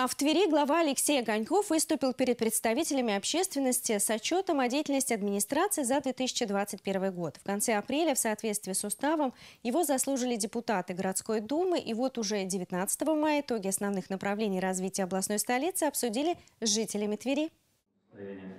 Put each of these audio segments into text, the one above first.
А в Твери глава Алексей Огоньков выступил перед представителями общественности с отчетом о деятельности администрации за 2021 год. В конце апреля, в соответствии с уставом, его заслужили депутаты городской думы. И вот уже 19 мая итоги основных направлений развития областной столицы обсудили с жителями Твери.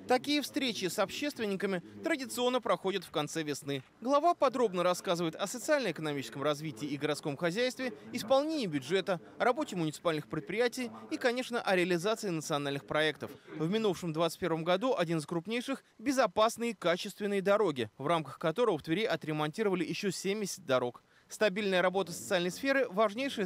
Такие встречи с общественниками традиционно проходят в конце весны. Глава подробно рассказывает о социально-экономическом развитии и городском хозяйстве, исполнении бюджета, работе муниципальных предприятий и, конечно, о реализации национальных проектов. В минувшем 2021 году один из крупнейших – безопасные качественные дороги, в рамках которого в Твери отремонтировали еще 70 дорог. Стабильная работа социальной сферы – важнейшая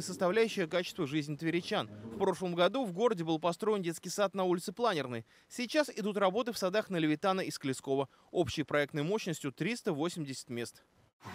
составляющая качества жизни тверичан. В прошлом году в городе был построен детский сад на улице Планерной. Сейчас идут работы в садах на Левитана и Склескова. Общей проектной мощностью 380 мест.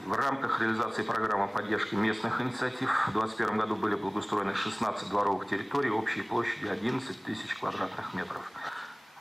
В рамках реализации программы поддержки местных инициатив в 2021 году были благоустроены 16 дворовых территорий общей площадью 11 тысяч квадратных метров.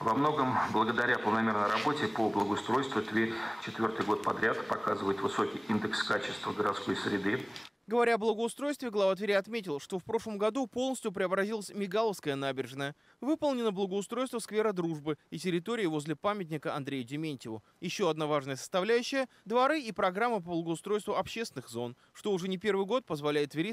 Во многом благодаря планомерной работе по благоустройству Тверь четвертый год подряд показывает высокий индекс качества городской среды. Говоря о благоустройстве, глава Твери отметил, что в прошлом году полностью преобразилась Мигаловская набережная. Выполнено благоустройство сквера Дружбы и территории возле памятника Андрею Дементьеву. Еще одна важная составляющая – дворы и программа по благоустройству общественных зон, что уже не первый год позволяет Твери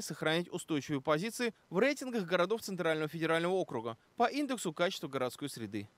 сохранять устойчивые позиции в рейтингах городов Центрального федерального округа по индексу качества городской среды.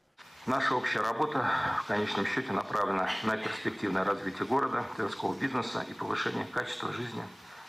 Наша общая работа в конечном счете направлена на перспективное развитие города, городского бизнеса и повышение качества жизни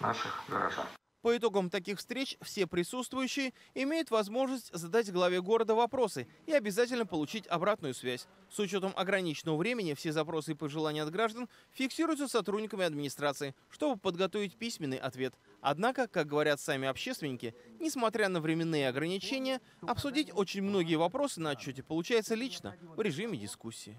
наших горожан. По итогам таких встреч все присутствующие имеют возможность задать главе города вопросы и обязательно получить обратную связь. С учетом ограниченного времени все запросы и пожелания от граждан фиксируются сотрудниками администрации, чтобы подготовить письменный ответ. Однако, как говорят сами общественники, несмотря на временные ограничения, обсудить очень многие вопросы на отчете получается лично, в режиме дискуссии.